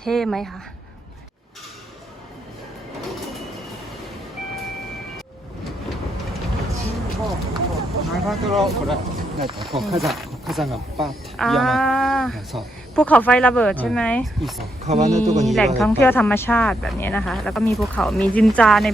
เท่ไหมคะภูเขาไฟระเบิดใช่ไหมมีแหล่งท่องเที่ยวธรรมชาติแบบนี้นะคะ แล้วก็มีภูเขามีจินจาใน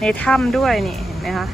ในถ้ำด้วยนี่เห็นไหมคะ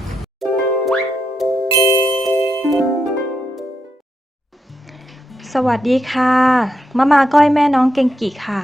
สวัสดีค่ะ มามาก้อยแม่น้องเกงกิค่ะ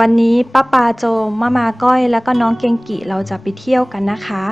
วันนี้ป้าปาโจมามาก้อย แล้วก็น้องเกงกิเราจะไปเที่ยวกันนะคะ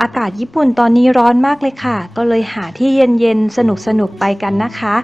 อากาศญี่ปุ่นตอนนี้ร้อนมากเลยค่ะ ก็เลยหาที่เย็นๆ สนุกๆไปกันนะคะ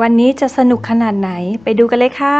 วันนี้จะสนุกขนาดไหนไปดูกันเลยค่ะ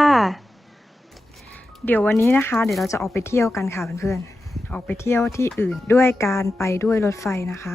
เดี๋ยววันนี้นะคะ เดี๋ยวเราจะออกไปเที่ยวกันค่ะเพื่อนๆ ออกไปเที่ยวที่อื่นด้วยการไปด้วยรถไฟนะคะ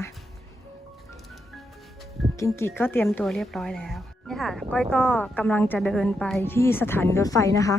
กิงกิก็เตรียมตัวเรียบร้อยแล้ว นี่ค่ะก้อยก็กำลังจะเดินไปที่สถานีรถไฟนะคะ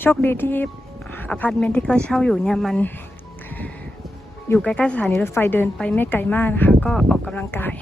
โชคดีที่อพาร์ตเมนต์ที่ก้อยเช่าอยู่เนี่ยมัน อยู่ใกล้ๆสถานีรถไฟเดินไปไม่ไกลมากนะคะ ก็ออกกำลังกาย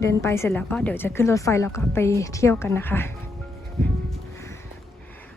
เดินไปเสร็จแล้วก็เดี๋ยวจะขึ้นรถไฟแล้วก็ไปเที่ยวกันนะคะ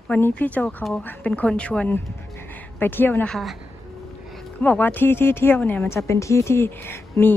วันนี้พี่โจเขาเป็นคนชวนไปเที่ยวนะคะเขาบอกว่าที่ที่เที่ยวเนี่ยมันจะเป็นที่ที่มี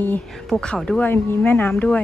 ภูเขาด้วยมีแม่น้ำด้วย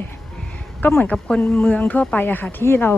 ก็เหมือนกับคนเมืองทั่วไปอะค่ะ ที่เรา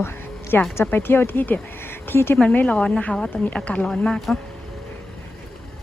อยากจะไปเที่ยวที่เดียวที่ที่มันไม่ร้อนนะคะ ว่าตอนนี้อากาศร้อนมากเนาะ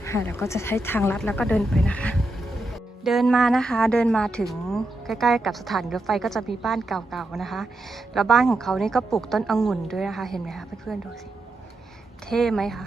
ค่ะเดี๋ยวก็จะใช้ทางลัดแล้วก็เดินไปนะคะ เดินมานะคะเดินมาถึงใกล้ๆ กับสถานีรถไฟก็จะมีบ้านเก่าๆนะคะ แล้วบ้านของเขานี่ก็ปลูกต้นองุ่นด้วยนะคะ เห็นไหมคะเพื่อนๆดูสิ เท่ไหมคะ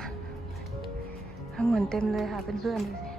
องุ่นเต็มเลยค่ะเพื่อนๆดูสิ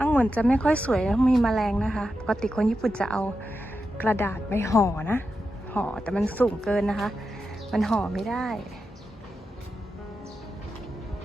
องุ่นจะไม่ค่อยสวยแล้วมีแมลงนะคะ ปกติคนญี่ปุ่นจะเอากระดาษไปห่อนะ ห่อแต่มันสูงเกินนะคะ มันห่อไม่ได้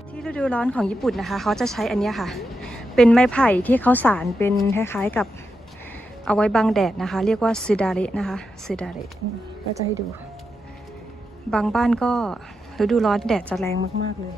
ที่ฤดูร้อนของญี่ปุ่นนะคะ เขาจะใช้อันนี้ค่ะ เป็นไม้ไผ่ที่เขาสารเป็นคล้ายๆกับเอาไว้บังแดดนะคะ เรียกว่าซูดาเรนะคะซูดาเรก็จะให้ดู บางบ้านก็ฤดูร้อนแดดจะแรงมากๆเลย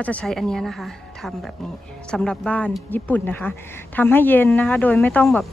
ก็จะใช้อันนี้นะคะทำแบบนี้สำหรับบ้านญี่ปุ่นนะคะทำให้เย็นนะคะ โดยไม่ต้องแบบ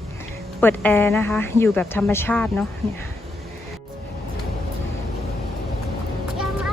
เปิดแอร์นะคะ อยู่แบบธรรมชาติเนาะเนี่ย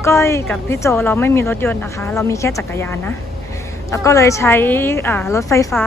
ก้อยกับพี่โจเราไม่มีรถยนต์นะคะ เรามีแค่จักรยานนะ แล้วก็เลยใช้รถไฟฟ้า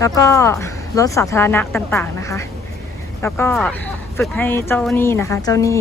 แล้วก็รถสาธารณะต่างๆนะคะ แล้วก็ฝึกให้เจ้านี้นะคะ เจ้านี้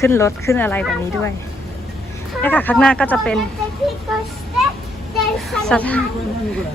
ขึ้นรถขึ้นอะไรแบบนี้ด้วย นี่ค่ะข้างหน้าก็จะเป็นสถาน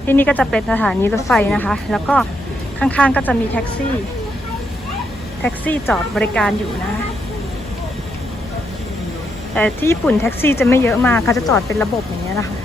ที่นี่ก็จะเป็นสถานีรถไฟนะคะ แล้วก็ข้างๆก็จะมีแท็กซี่ แท็กซี่จอดบริการอยู่นะ แต่ที่ญี่ปุ่นแท็กซี่จะไม่เยอะมากเขาจะจอดเป็นระบบอย่างเงี้ยนะคะ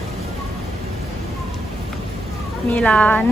มีร้าน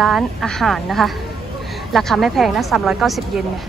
ร้านอาหารนะคะ ราคาไม่แพงนะ390 เยนเนี่ย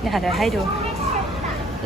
เนี่ยค่ะเดี๋ยวให้ดู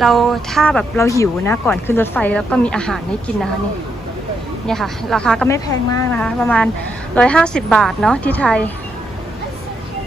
เราถ้าแบบเราหิวนะก่อนขึ้นรถไฟแล้วก็มีอาหารให้กินนะคะนี่เนี่ยค่ะ ราคาก็ไม่แพงมากนะคะ ประมาณ 150 บาทเนาะที่ไทย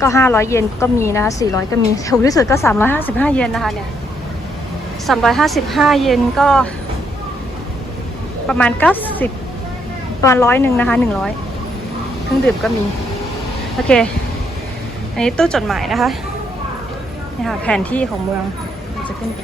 ก็ 500 เยนก็มีนะคะ400 ก็มีถูกที่สุดก็ 355 เยนนะคะเนี่ย355 เยนก็ประมาณ 90ประมาณร้อยหนึ่งนะคะ 100 เครื่องดื่มก็มี โอเค อันนี้ตู้จดหมายนะคะนี่ค่ะแผนที่ของเมืองจะขึ้นไป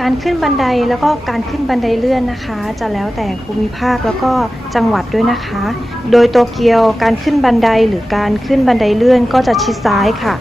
การขึ้นบันไดแล้วก็การขึ้นบันไดเลื่อนนะคะ จะแล้วแต่ภูมิภาคแล้วก็จังหวัดด้วยนะคะ โดยโตเกียวการขึ้นบันไดหรือการขึ้นบันไดเลื่อนก็จะชิดซ้ายค่ะ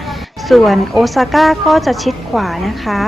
ส่วนโอซาก้าก็จะชิดขวานะคะ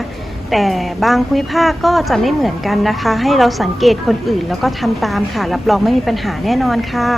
แต่บางภูมิภาคก็จะไม่เหมือนกันนะคะ ให้เราสังเกตคนอื่นแล้วก็ทำตามค่ะ รับรองไม่มีปัญหาแน่นอนค่ะ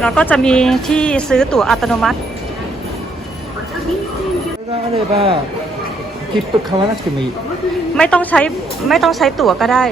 เราก็จะมีที่ซื้อตั๋วอัตโนมัติก็เลยว่าคิดคำว่านักสมีไม่ต้องใช้ไม่ต้องใช้ตั๋วก็ได้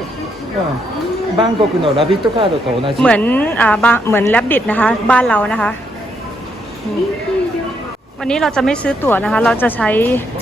บ้างก็คือโนลาบิตก็ตัวโตนะเหมือนอ่าเหมือนแลบบิดนะคะ บ้านเรานะคะ วันนี้เราจะไม่ซื้อตั๋วนะคะ เราจะใช้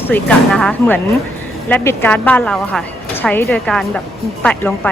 สุยกะนะคะ เหมือนแลบบิดการ์ดบ้านเราะค่ะ ใช้โดยการแบบแตะลงไป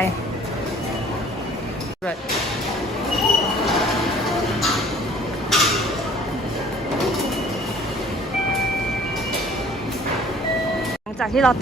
ที่เรา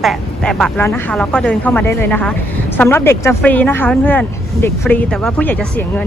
แตะแตะบัตรแล้วนะคะ เราก็เดินเข้ามาได้เลยนะคะสำหรับเด็กจะฟรีนะคะเพื่อนๆเด็กฟรีแต่ว่าผู้ใหญ่จะเสียเงิน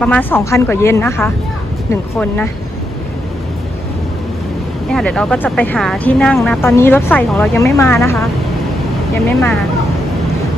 ประมาณ 2,000 กว่าเยนนะคะหนึ่งคนนะเนี่ยค่ะเดี๋ยวเราก็จะไปหาที่นั่งนะ ตอนนี้รถไฟของเรายังไม่มานะคะ ยังไม่มา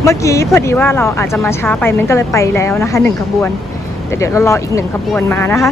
เมื่อกี้พอดีว่าเราอาจจะมาช้าไปมันก็เลยไปแล้วนะคะหนึ่งขบวนแต่เดี๋ยวเรารออีกหนึ่งขบวนมานะคะ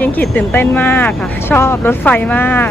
ยังขีดตื่นเต้นมากค่ะ ชอบรถไฟมาก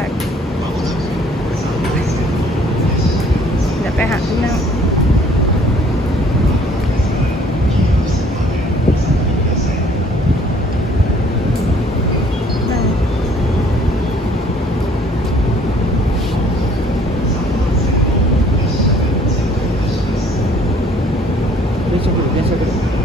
เดี๋ยวไปหาที่นั่ง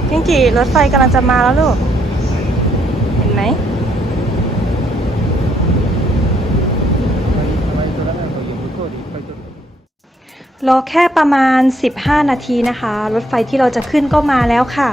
กิงกี่รถไฟกำลังจะมาแล้วลูก รอแค่ประมาณ 15 นาทีนะคะ รถไฟที่เราจะขึ้นก็มาแล้วค่ะ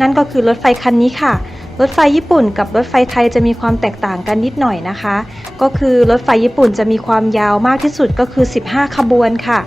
นั่นก็คือรถไฟคันนี้ค่ะ รถไฟญี่ปุ่นกับรถไฟไทยจะมีความแตกต่างกันนิดหน่อยนะคะ ก็คือรถไฟญี่ปุ่นจะมีความยาวมากที่สุดก็คือ 15 ขบวนค่ะ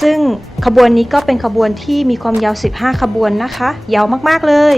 ซึ่งขบวนนี้ก็เป็นขบวนที่มีความยาว 15 ขบวนนะคะ ยาวมากๆเลย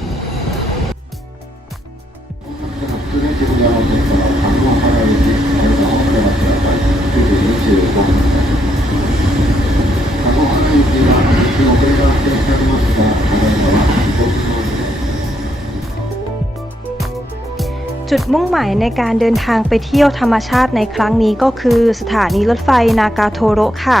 จุดมุ่งหมายในการเดินทางไปเที่ยวธรรมชาติในครั้งนี้ก็คือสถานีรถไฟนากาโทโรค่ะ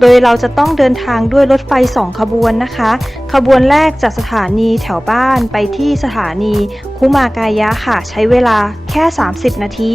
โดยเราจะต้องเดินทางด้วยรถไฟ 2 ขบวนนะคะ ขบวนแรกจากสถานีแถวบ้านไปที่สถานีคุมากายะค่ะ ใช้เวลาแค่ 30 นาที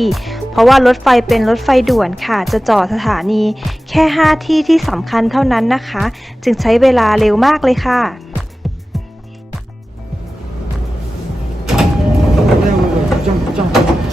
เพราะว่ารถไฟเป็นรถไฟด่วนค่ะ จะจอดสถานีแค่ 5 ที่ที่สำคัญเท่านั้นนะคะ จึงใช้เวลาเร็วมากเลยค่ะ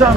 จ้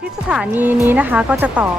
ที่สถานีนี้นะคะก็จะต่อ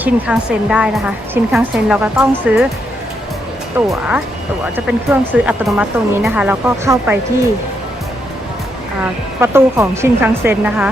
ชินคังเซ็นได้นะคะ ชินคังเซ็นเราก็ต้องซื้อตั๋ว ตั๋วจะเป็นเครื่องซื้ออัตโนมัติตรงนี้นะคะ แล้วก็เข้าไปที่ประตูของชินคังเซ็นนะคะ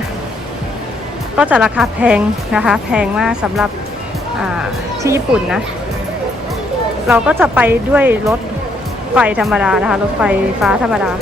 ก็จะราคาแพงนะคะ แพงมากสำหรับที่ญี่ปุ่นนะ เราก็จะไปด้วยรถ ไฟธรรมดานะคะ รถไฟฟ้าธรรมดา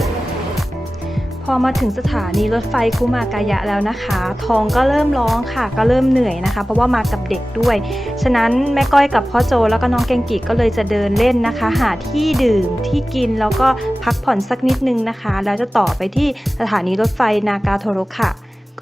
พอมาถึงสถานีรถไฟคุมากายะแล้วนะคะ ทองก็เริ่มร้องค่ะ ก็เริ่มเหนื่อยนะคะ เพราะว่ามากับเด็กด้วย ฉะนั้นแม่ก้อยกับพ่อโจแล้วก็น้องแกงกิก็เลยจะเดินเล่นนะคะ หาที่ดื่มที่กินแล้วก็พักผ่อนสักนิดนึงนะคะ แล้วจะต่อไปที่สถานีรถไฟนากาโทโรค่ะ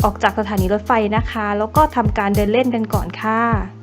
ออกจากสถานีรถไฟนะคะ แล้วก็ทำการเดินเล่นกันก่อนค่ะ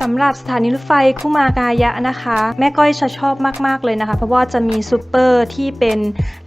สำหรับสถานีรถไฟคุมากายะนะคะ แม่ก้อยจะชอบมาก ๆ เลยนะคะ เพราะว่าจะมีซูเปอร์ที่เป็น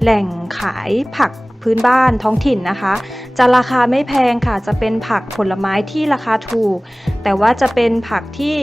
แหล่งขายผักพื้นบ้านท้องถิ่นนะคะ จะราคาไม่แพงค่ะ จะเป็นผักผลไม้ที่ราคาถูก แต่ว่าจะเป็นผักที่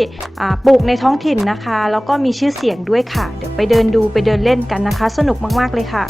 ปลูกในท้องถิ่นนะคะ แล้วก็มีชื่อเสียงด้วยค่ะ เดี๋ยวไปเดินดูไปเดินเล่นกันนะคะ สนุกมาก ๆ เลยค่ะ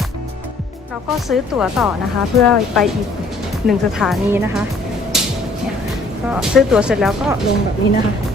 เราก็ซื้อตั๋วต่อนะคะ เพื่อไปอีกหนึ่งสถานีนะคะก็ซื้อตั๋วเสร็จแล้วก็ลงแบบนี้นะคะ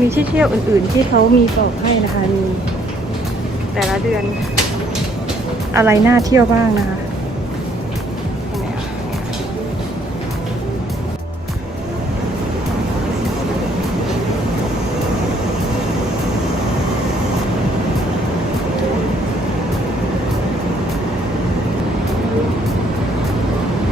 มีที่เที่ยวอื่นๆที่เขามีบอกให้นะคะมีแต่ละเดือนอะไรน่าเที่ยวบ้างนะคะ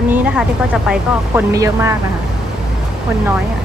วันนี้นะคะ ที่ก็จะไปก็คนไม่เยอะมากนะคะ คนน้อยอะ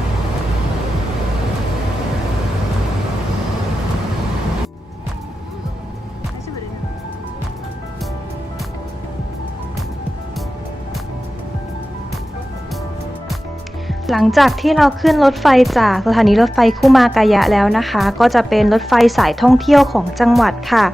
หลังจากที่เราขึ้นรถไฟจากสถานีรถไฟคุมากายะแล้วนะคะ ก็จะเป็นรถไฟสายท่องเที่ยวของจังหวัดค่ะ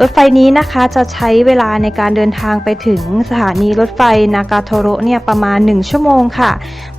รถไฟนี้นะคะจะใช้เวลาในการเดินทางไปถึงสถานีรถไฟนากาโทโรเนี่ยประมาณ 1 ชั่วโมงค่ะ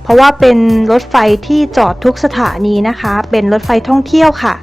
เพราะว่าเป็นรถไฟที่จอดทุกสถานีนะคะ เป็นรถไฟท่องเที่ยวค่ะ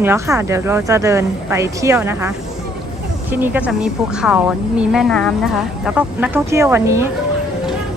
งแล้วค่ะ เดี๋ยวเราจะเดินไปเที่ยวนะคะ ที่นี่ก็จะมีภูเขา มีแม่น้ำนะคะ แล้วก็นักท่องเที่ยววันนี้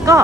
ก็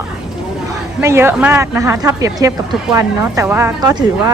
ไม่เยอะมากนะคะ ถ้าเปรียบเทียบกับทุกวันเนาะ แต่ว่าก็ถือว่า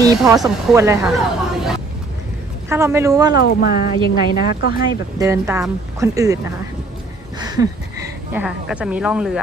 มีพอสมควรเลยค่ะ ถ้าเราไม่รู้ว่าเรามายังไงนะคะ ก็ให้แบบเดินตามคนอื่นนะคะ เนี่ยค่ะ ก็จะมีล่องเรือ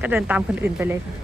ก็เดินตามคนอื่นไปเลยค่ะ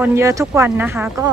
คนเยอะทุกวันนะคะ ก็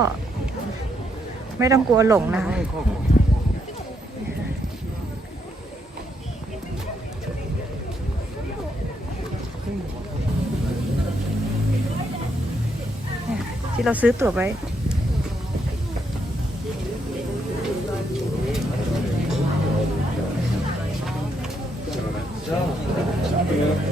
ไม่ต้องกลัวหลงนะคะ ที่เราซื้อตั๋วไว้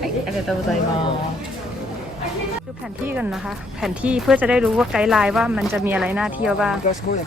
はい、ありがとうございます。 แผนที่กันนะคะ แผนที่เพื่อจะได้รู้ว่าไกด์ไลน์ว่ามันจะมีอะไรน่าเที่ยวบ้างก็สมมติ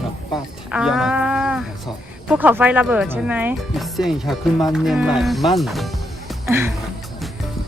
งอ่าพวกเขาไฟระเบิดใช่ไหมอีกเส้นนปีใหม่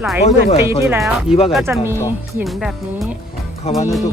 หลายหมื่นปีที่แล้ว ก็จะมีหินแบบนี้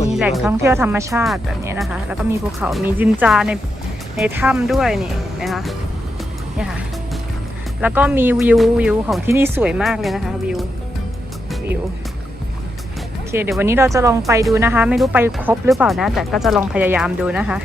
มีแหล่งท่องเที่ยวธรรมชาติแบบนี้นะคะ แล้วก็มีภูเขามีจินจาในในถ้ำด้วยนี่นะคะนี่ค่ะแล้วก็มีวิววิวของที่นี่สวยมากเลยนะคะวิว วิวโอเค เดี๋ยววันนี้เราจะลองไปดูนะคะ ไม่รู้ไปครบหรือเปล่านะ แต่ก็จะลองพยายามดูนะคะ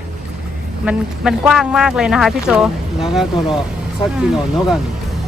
มันมันกว้างมากเลยนะคะพี่โจ 長瀞さっきの野上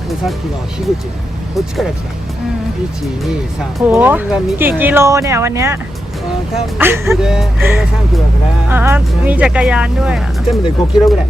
でさっきの樋口こっちから来た อืม 123 โห この辺がみ กี่กิโลเนี่ยวันเนี้ย あー多分全部でこれが3キロだか อ่า ら มีจักรยานด้วยอ่ะ 全部で5キロぐらい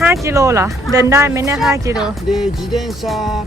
5กิโลเหรอ เดินได้ไหมเนี่ย5กิโล で自転車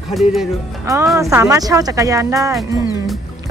借りれる อ๋อ สามารถเช่าจักรยานได้ อืม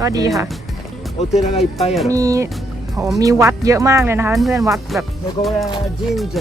ก็ดีค่ะ โอเทลอะไรไปอะมีโหมีวัดเยอะมากเลยนะคะเพื่อนๆวัดแบบ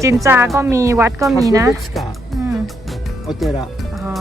จินจาก็มีวัดก็มีนะอืมโอเทลอ๋อ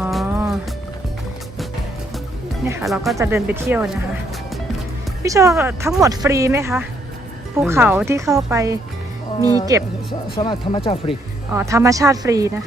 เนี่ยค่ะ เราก็จะเดินไปเที่ยวนะคะ พี่โชทั้งหมดฟรีไหมคะภูเขาที่เข้าไปมีเก็บสามารถธรรมชาติฟรีอ๋อธรรมชาติฟรีนะ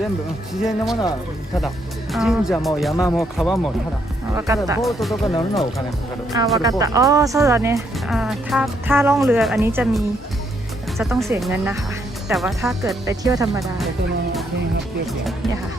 神社も山も川もただ分かったボートとか乗るのはお金かかるあ分かったああそうだねあถ้าถ้าล่องเรืนนี้จะต้องเสียเงินนะคะ แต่ว่าถ้าเกิดไปเที่ยวธรรมดาเนี่ยค่ะ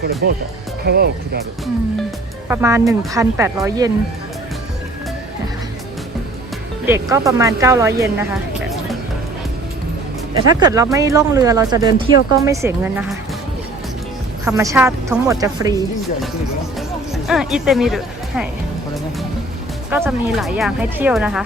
これボート川を下るประมาณ 1,800 เยนเด็กก็ประมาณ 900 เยนนะคะ แต่ถ้าเกิดเราไม่ล่องเรือเราจะเดินเที่ยวก็ไม่เสียเงินนะคะ ธรรมชาติทั้งหมดจะฟรี 神社行ってみる เอออิเตมิรุให้ これね ก็จะมีหลายอย่างให้เที่ยวนะคะ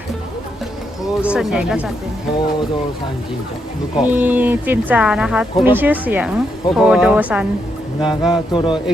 報道 ส่วนใหญ่ก็ 山 จะ 神 เป็น 報道山神社向こ มีจินจานะคะ ここ มีชื่อเสียง ここ โพ は โดซัน う長瀞駅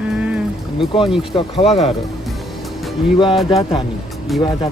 อืม 向こうに行くと川がある岩畳岩畳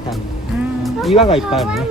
อืม 岩がいっぱいあるね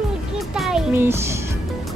มี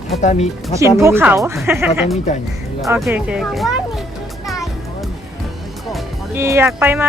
畳畳 หินภูเขา みたいに畳みたいに岩 โอเคโอเคโอเค กีอยากไปไหม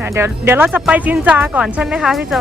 อะเดี๋ยวเดี๋ยวเราจะไปจินจาก่อนใช่ไหมคะพี่โจ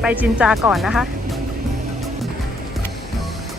ไปจินจาก่อนนะคะ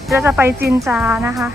เราจะไปจินจานะคะ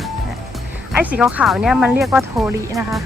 ไอ้สีขาวๆเนี่ยมันเรียกว่าโทรีนะคะ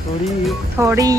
โทรีโทรี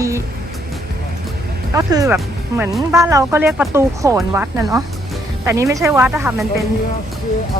ก็คือแบบเหมือนบ้านเราก็เรียกประตูโขนวัดนะเนาะแต่นี้ไม่ใช่วัดนะคะมันเป็น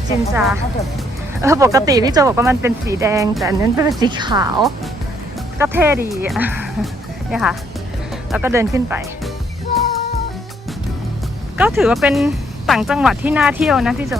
จินจา โปกติพี่โจบอกว่ามันเป็นสีแดง แต่นนั้นเป็นสีขาว ก็เท่ดีเนี่ยค่ะ แล้วก็เดินขึ้นไป ก็ถือว่าเป็นต่างจังหวัดที่น่าเที่ยวนะพี่โจ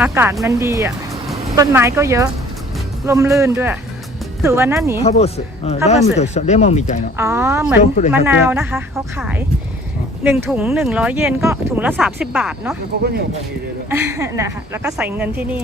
อากาศมันดีอะ ต้นไม้ก็เยอะลมลื่นด้วย ถือว่านั่นนีข้าวโบสคาโบสเลมอนมีใจเนาะอ๋อ เหมือนมะนาวนะคะ เขาขายหนึ่งถุงหนึ่งร้อยเยนก็ถุงละสามสิบบาทเนาะนะคะแล้วก็ใส่เงินที่นี่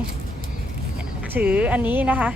ถืออันนี้นะคะ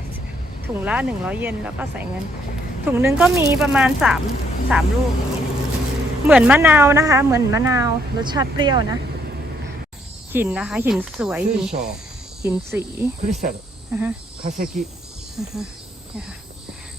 ถุงละหนึ่งร้อยเยนแล้วก็ใส่เงิน ถุงนึงก็มีประมาณสามสามลูกเหมือนมะนาวนะคะ เหมือนมะนาวรสชาติเปรี้ยวนะ หินนะคะ หินสวยหินหินสีคริสตัลคาเซกิ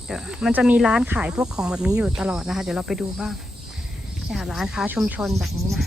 เดี๋ยวมันจะมีร้านขายพวกของแบบนี้อยู่ตลอดนะคะ เดี๋ยวเราไปดูบ้างเนี่ยร้านค้าชุมชนแบบนี้นะ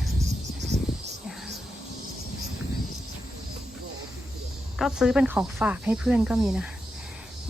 ก็ซื้อเป็นของฝากให้เพื่อนก็มีนะ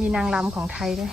มีนางรำของไทยด้วย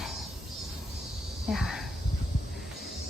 นี่ค่ะ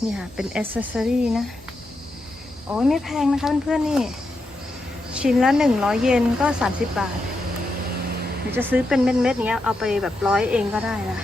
นี่ค่ะ เป็นอ c เซสซอรี่นะ โอ้ยไม่แพงนะคะเพื่อนๆนี่ ชิ้นละหนึ่งร้อยเยนก็สามสิบบาทหรือจะซื้อเป็นเม็ดๆเนี้ย เอาไปแบบร้อยเองก็ได้นะ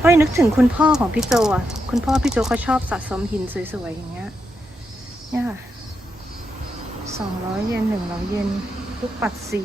เฮ้ยนึกถึงคุณพ่อของพี่โจอะ คุณพ่อพี่โจเขาชอบสะสมหินสวยๆอย่างเงี้ย เนี่ยค่ะ สองร้อยเยนหนึ่งร้อยเยนลูกปัดสี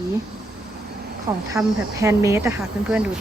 ของทำแบบแฮนด์เมดอะค่ะเพื่อนๆดู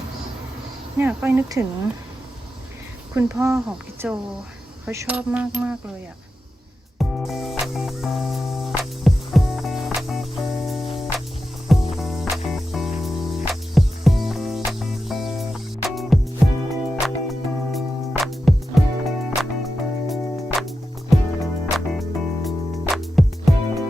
เนี่ยก็นึกถึง คุณพ่อของพี่โจเขาชอบมากมากๆเลยอะ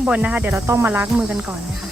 างบนนะคะ เดี๋ยวเราต้องมาล้างมือกันก่อนนะคะ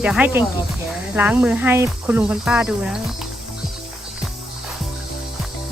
เดี๋ยวให้เกงกิล้างมือให้คุณลุงคุณป้าดูนะ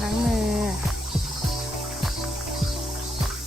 ล้างมือ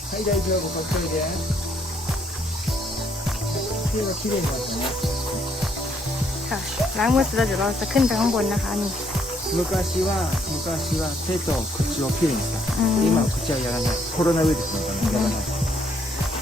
はい大丈夫こっちおいで手が綺麗になったね ค่ะ ล้างมือเสร็จแล้วเดี๋ยวเราจะขึ้นไปข้างบนนะคะนี่ 昔は昔は手と口をきれいにした อืม 今は口はやらないコロナウイルスのためやらない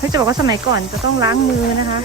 เขาจะบอกว่าสมัยก่อนจะต้องล้างมือนะคะ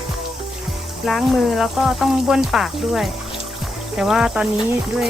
ล้างมือแล้วก็ต้องบ้วนปากด้วย แต่ว่าตอนนี้ด้วย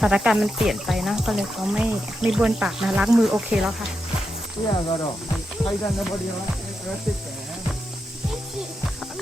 สถานการณ์มันเปลี่ยนไปนะก็เลยเขาไม่ไม่บ้วนปากนะล้างมือโอเคแล้วค่ะ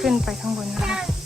ขึ้นไปข้างบนนะคะ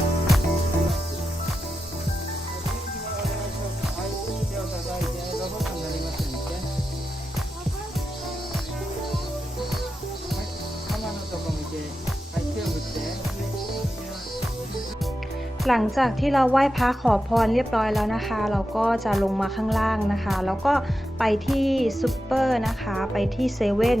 ลังจากที่เราไหว้พระขอพรเรียบร้อยแล้วนะคะ เราก็จะลงมาข้างล่างนะคะ แล้วก็ไปที่ซูเปอร์นะคะ ไปที่เซเว่น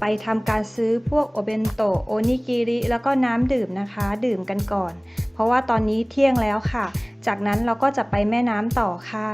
ไปทำการซื้อพวกโอเบนโตะโอนิกิริแล้วก็น้ำดื่มนะคะ ดื่มกันก่อน เพราะว่าตอนนี้เที่ยงแล้วค่ะ จากนั้นเราก็จะไปแม่น้ำต่อค่ะ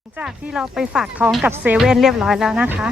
หลังจากที่เราไปฝากท้องกับเซเว่นเรียบร้อยแล้วนะคะ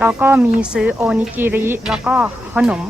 เราก็มีซื้อโอนิกิริแล้วก็ขนม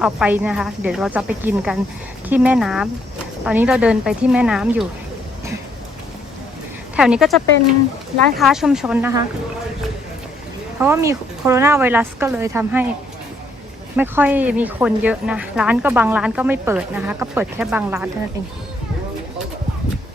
เอาไปนะคะ เดี๋ยวเราจะไปกินกันที่แม่น้ำ ตอนนี้เราเดินไปที่แม่น้ำอยู่ แถวนี้ก็จะเป็นร้านค้าชุมชนนะคะ เพราะว่ามีโคโรนาไวรัสก็เลยทำให้ไม่ค่อยมีคนเยอะนะ ร้านก็บางร้านก็ไม่เปิดนะคะ ก็เปิดแค่บางร้านเท่านั้นเอง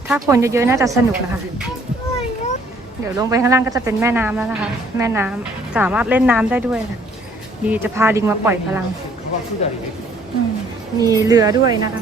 ถ้าคนเยอะๆน่าจะสนุกนะคะ เดี๋ยวลงไปข้างล่างก็จะเป็นแม่น้ำแล้วนะคะ แม่น้ำสามารถเล่นน้ำได้ด้วยนะดีจะพาลิงมาปล่อยพลัง มีเรือด้วยนะคะ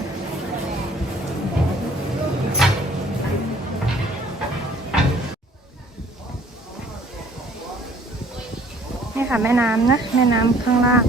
ค่ะแม่น้ำนะ แม่น้ำข้างล่าง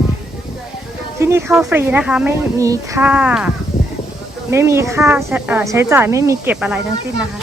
ที่นี่เข้าฟรีนะคะ ไม่มีค่า ไม่มีค่าใช้จ่ายไม่มีเก็บอะไรทั้งสิ้นนะคะ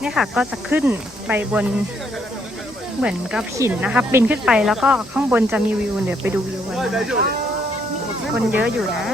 นี่ค่ะก็จะขึ้นไปบนเหมือนกับหินนะคะปีนขึ้นไปแล้วก็ข้างบนจะมีวิวเดี๋ยวไปดูวิวกันคนเยอะอยู่นะ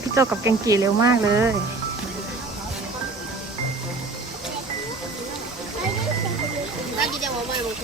พี่โจกับเกงกีเร็วมากเลย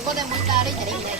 もお前もここでもう一回歩いたらいいんだよ。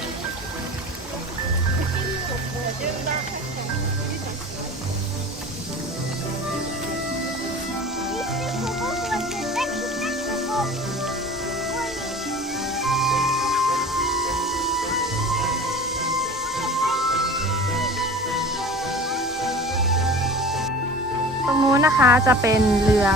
ตรงนู้นนะคะจะเป็นเรือ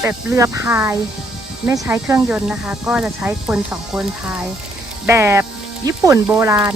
แบบเรือพาย ไม่ใช้เครื่องยนต์นะคะ ก็จะใช้คนสองคนพาย แบบญี่ปุ่นโบราณ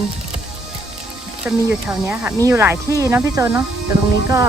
จะมีอยู่แถวเนี้ยค่ะ มีอยู่หลายที่เนาะพี่โจเนาะแต่ตรงนี้ก็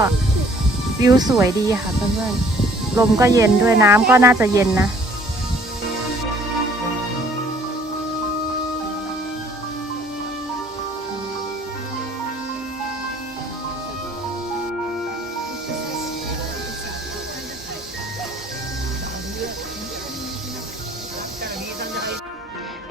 วิวสวยดีค่ะเพื่อนๆลมก็เย็นด้วยน้ำก็น่าจะเย็นนะ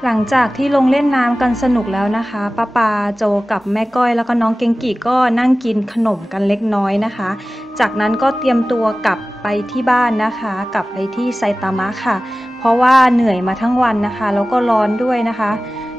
หลังจากที่ลงเล่นน้ำกันสนุกแล้วนะคะป้าปาโจกับแม่ก้อยแล้วก็น้องเกงกิก็นั่งกินขนมกันเล็กน้อยนะคะ จากนั้นก็เตรียมตัวกลับไปที่บ้านนะคะ กลับไปที่ไซตามะค่ะ เพราะว่าเหนื่อยมาทั้งวันนะคะ แล้วก็ร้อนด้วยนะคะ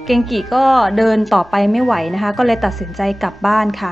เกงกิก็เดินต่อไปไม่ไหวนะคะ ก็เลยตัดสินใจกลับบ้านค่ะ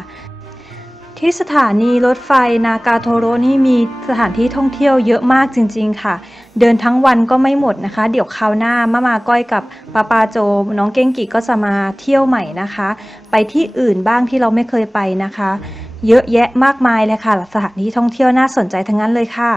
ที่สถานีรถไฟนากาโทโรนี่มีสถานที่ท่องเที่ยวเยอะมากจริง ๆ ค่ะ เดินทั้งวันก็ไม่หมดนะคะ เดี๋ยวคราวหน้ามามาก้อยกับปาปาโจ น้องเก้งกิก็จะมาเที่ยวใหม่นะคะ ไปที่อื่นบ้างที่เราไม่เคยไปนะคะ เยอะแยะมากมายเลยค่ะ สถานที่ท่องเที่ยวน่าสนใจทั้งนั้นเลยค่ะ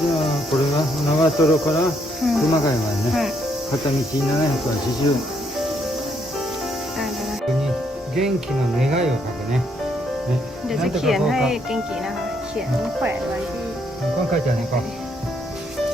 じゃあこれが長瀞から熊谷までね、片道780円に 元気の願いを書くねね เดี๋ยว な จะ んて เขียน 書こう ให้ か เกงกินะคะ เขียนแขวนไว้ที่ これ書いてあるのか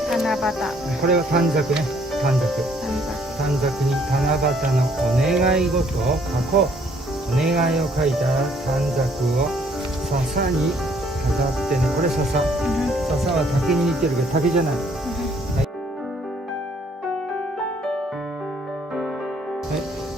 ธนาบาตะ これは短冊ね短冊 ธนาบาตะ 短冊に七夕のお願い事を書こうお願いを書いた短冊を笹に飾ってねこれ笹笹は竹に似てるけど竹じゃない、はい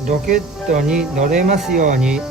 ロケットに乗れますように。ロ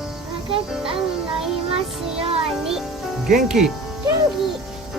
ケットに乗りますように。元気？元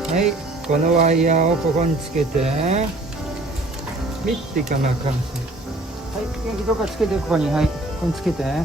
気。はいこのワイヤーをここにつけて。ミッていかなあかんしはい元気どっかつけてここに。はいここにつけて。こうや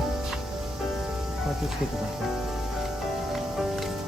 ってつけてください。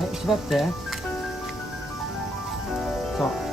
はい縛って。そう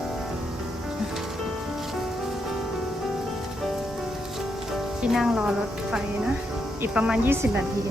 ที่นั่งรอรถไฟนะ อีกประมาณ 20 นาที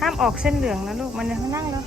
ห้ามออกเส้นเหลืองนะลูก มันจะมานั่งแล้ว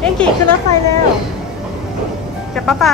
เอ็งกี่ขึ้นรถไฟแล้วจับป้าปา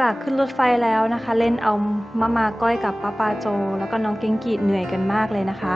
จากขึ้นรถไฟแล้วนะคะ เล่นเอามามาก้อยกับป้าปาโจ แล้วก็น้องเก่งกีดเหนื่อยกันมากเลยนะคะ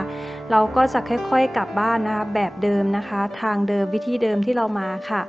เราก็จะค่อยๆกลับบ้านนะคะแบบเดิมนะคะ ทางเดิมวิธีเดิมที่เรามาค่ะ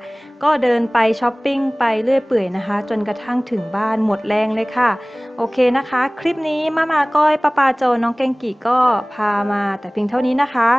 ก็เดินไปช้อปปิ้งไปเรื่อยเปื่อยนะคะ จนกระทั่งถึงบ้านหมดแรงเลยค่ะ โอเคนะคะ คลิปนี้มามาก้อยป้าปาโจ น้องเก่งกีก็พามาแต่เพียงเท่านี้นะคะ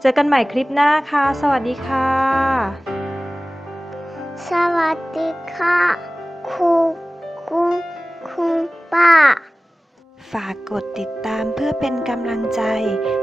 เจอกันใหม่คลิปหน้าค่ะ สวัสดีค่ะ สวัสดีค่ะครู คุณคุณป้า ฝากกดติดตามเพื่อเป็นกำลังใจ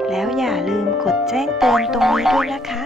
แล้วอย่าลืมกดแจ้งเตือนตรงนี้ด้วยนะคะ